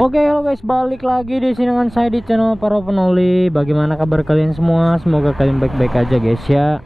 Oke halo guys balik lagi di sini dengan saya di channel para penoli. Bagaimana kabar kalian semua? Semoga kalian baik-baik aja guys ya.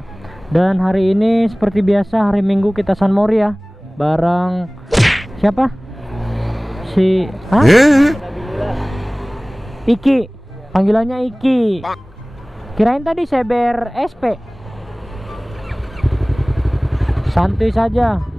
Dan hari ini seperti biasa hari minggu kita San Mori ya. Barang Siapa? Si Hah? Iki. Panggilannya Iki. Kirain tadi Seber SP Santuy saja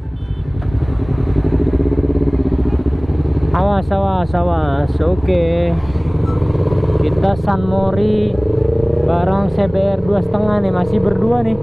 awas awas awas oke. Kita San Mori barang CBR dua setengah nih. Masih berdua nih.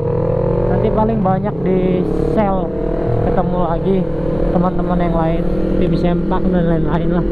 Nanti paling banyak di sel ketemu lagi teman-teman yang lain tim sempak dan lain-lain lah.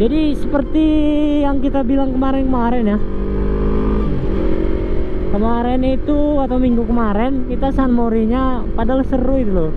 Jadi seperti yang kita bilang kemarin-kemarin ya. Kemarin itu atau minggu kemarin kita San Morinya padahal seru itu loh.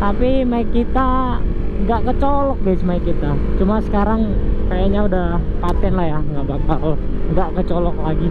Tapi mic kita nggak kecolok guys mic kita. Cuma sekarang kayaknya udah paten lah ya nggak bakal nggak kecolok lagi.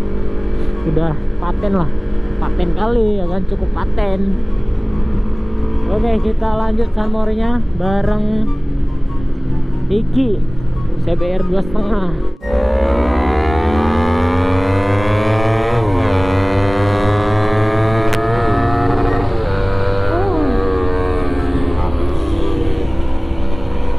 Udah paten lah paten kali ya kan cukup paten. Oke kita lanjut sanmorinya bareng Iki CBR dua setengah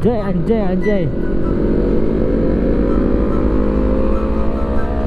anjay anjay anjay.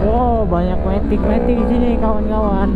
Wow banyak metik metik di sini kawan-kawan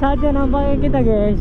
saja nampaknya kita guys.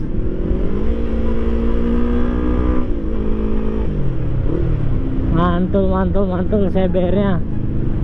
Mantul mantul mantul CBR nya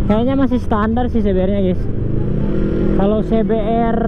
kayaknya masih standar sih CBR nya guys. Kalau CBR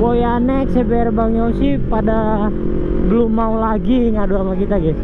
Boyanek CBR Bang Yosi pada belum mau lagi ngadu sama kita guys.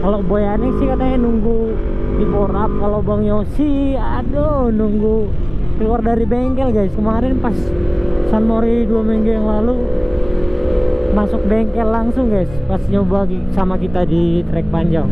Kalau Boyanek sih katanya nunggu di borap kalau Bang Yosi aduh nunggu keluar dari bengkel guys. Kemarin pas San Mori dua minggu yang lalu masuk bengkel langsung guys. Pas nyoba sama kita di trek panjang.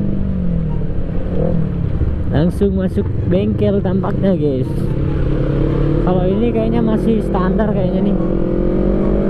Langsung masuk bengkel tampaknya guys. Kalau ini kayaknya masih standar kayaknya nih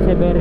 CBR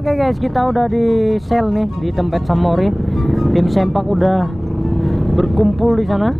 oke guys kita udah di sel nih di tempat San Mori. Tim sempak udah berkumpul di sana.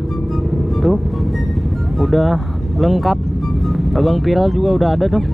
Tuh udah lengkap babang viral juga udah ada tuh.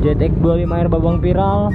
JTX 25R babang viral.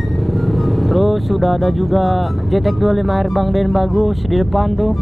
Terus sudah ada juga JTX 25R Bang Den bagus di depan tuh.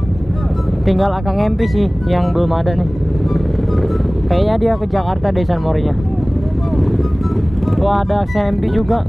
Tinggal Akang MP sih yang belum ada nih. Kayaknya dia ke Jakarta deh San Morinya wah ada SMP juga.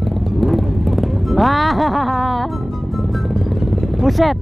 Ah buset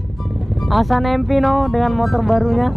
Asan MP no dengan motor barunya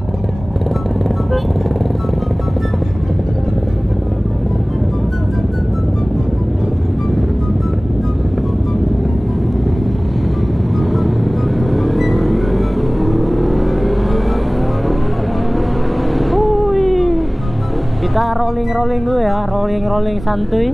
rolling rolling dulu ya rolling rolling santuy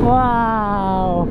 wow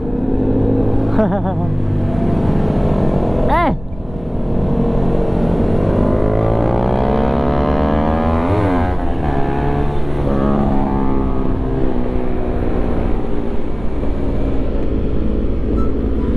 eh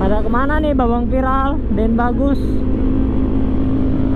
pada babang viral dan bagus.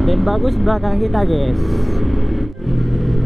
Dan bagus belakang kita guys.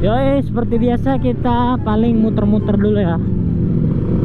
Yoi seperti biasa kita paling muter-muter dulu ya.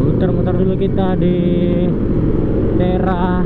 Muter-muter dulu kita di daerah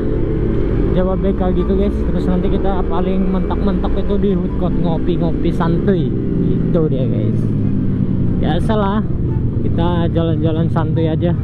Jawa BK gitu guys. Terus nanti kita paling mentok-mentok itu di food ngopi-ngopi santuy. Itu dia guys. Biasalah kita jalan-jalan santuy aja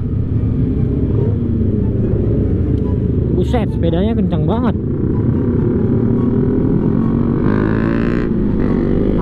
buset sepedanya kencang banget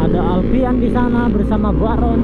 ada Alfian di sana bersama Baron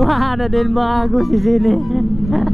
Wah, ada Den bagus di sini.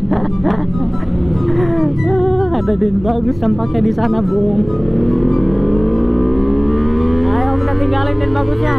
ada Den bagus tampaknya di sana, Bung. Ayo kita tinggalin Den bagusnya.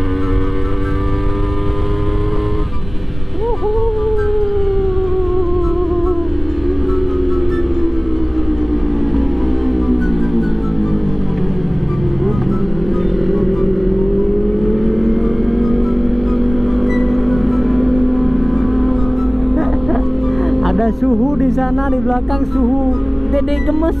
Suhu di sana di belakang suhu dede gemes.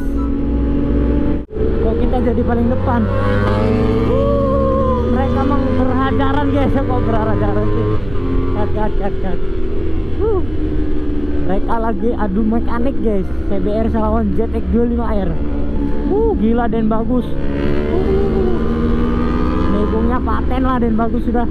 Kok kita jadi paling depan? Mereka emang berhajaran guys. Kok berhajaran sih? Mereka lagi adu mekanik guys. CBR lawan ZX 25R uh gila dan bagus. Uh, negongnya paten lah dan bagus sudah.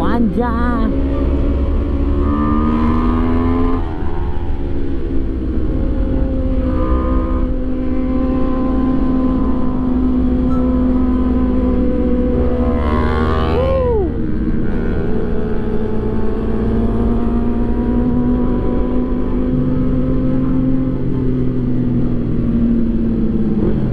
Wanjah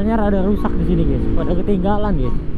jalannya rada rusak di sini guys. Pada ketinggalan guys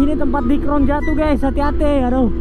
sini tempat dikron jatuh guys, hati-hati. Aduh.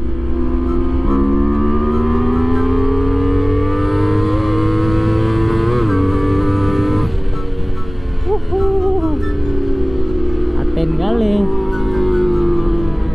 Aten kali.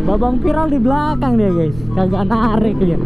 Babang viral di belakang dia guys, kagak narik dia.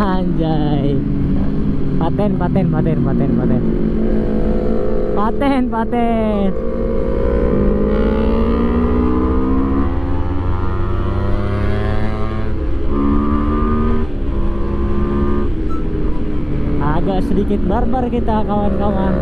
Anjay. Paten, paten, paten, paten, paten. Paten, paten. Agak sedikit barbar kita kawan-kawan.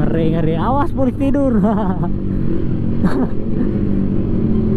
Ngeri ngeri. Awas polisi tidur.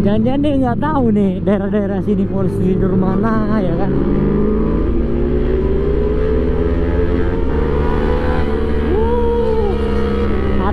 Jangan-jangan dia nggak tahu nih daerah-daerah sini polisi tidur mana ya kan?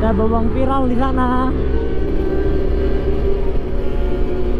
Ada babang viral di sana.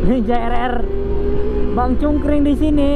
Ninja RR Bang Cungkring di sini.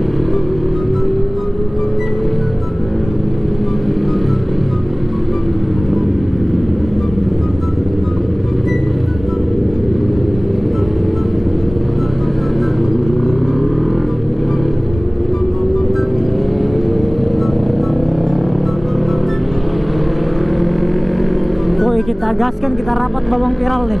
Gaskan kita rapat babang viral nih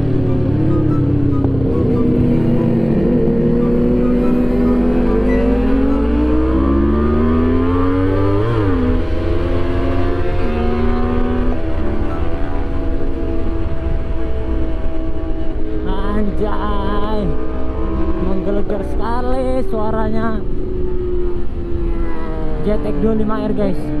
25R guys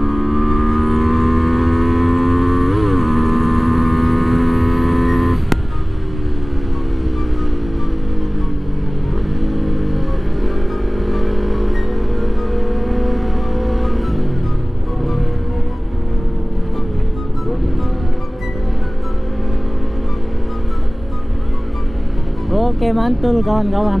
mantul kawan-kawan.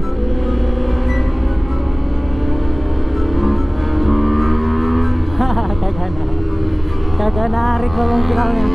Kagak narik Kagak narik bawang viralnya.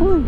Wuih.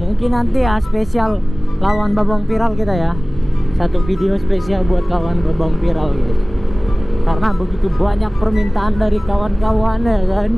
Mungkin nanti ya spesial lawan babang viral kita ya. Satu video spesial buat lawan babang viral guys karena begitu banyak permintaan dari kawan-kawan ya kan?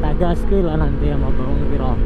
Kita gaskui lah nanti sama bawang viral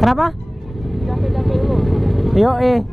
Kenapa? Yo eh.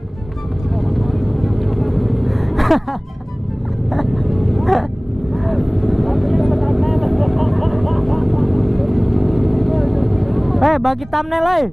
Eh, bagi thumbnail eh.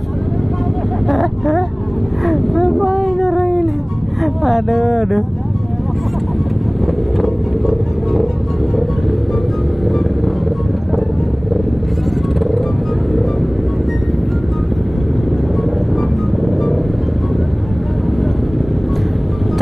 Ngapain orang ini? Aduh, aduh.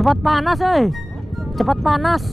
Cepat panas, eh. Cepat panas.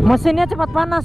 Mesinnya cepat panas.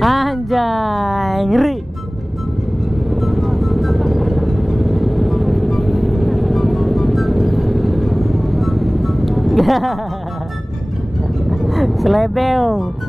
Anjay, ngeri. Selebeo.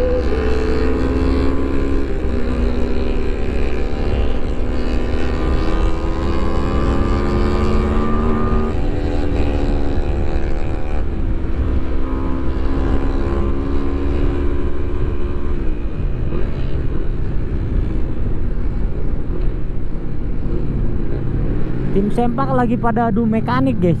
Sempak lagi pada adu mekanik guys.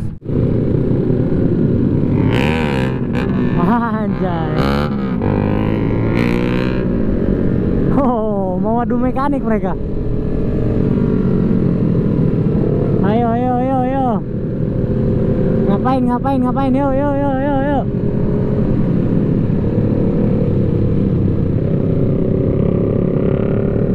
Anjay. Oh mau adu mekanik mereka. Ayo ayo ayo ayo. Ngapain ngapain ngapain? Yo yo yo yo yo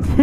Oke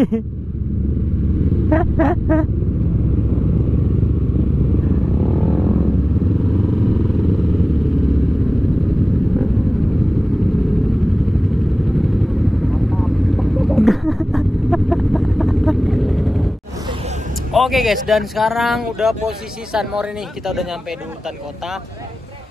guys, dan sekarang udah posisi San Mori nih. Kita udah nyampe di hutan kota.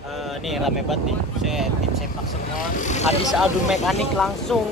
Eh, nih rame banget nih. Saya tim sempak semua. Habis adu mekanik langsung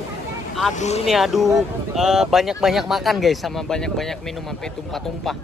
adu ini adu eh, banyak-banyak makan guys sama banyak-banyak minum sampai tumpah-tumpah.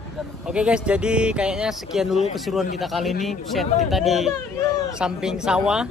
Oke guys, jadi kayaknya sekian dulu keseruan kita kali ini. Set kita di samping sawah.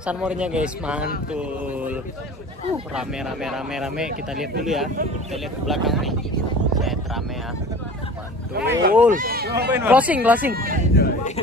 San Morinya guys, mantul. Uh, rame rame rame rame. Kita lihat dulu ya. Kita lihat ke belakang nih. Set rame ya. Mantul. Closing, closing.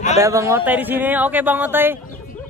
Ada Bang Otai di sini. Oke Bang Otai.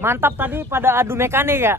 Mantap tadi pada adu mekanik ya.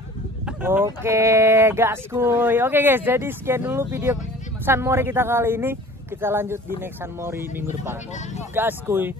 Oke, gaskuy. Oke guys, jadi sekian dulu video San Mori kita kali ini. Kita lanjut di next San Mori minggu depan. Gaskuy.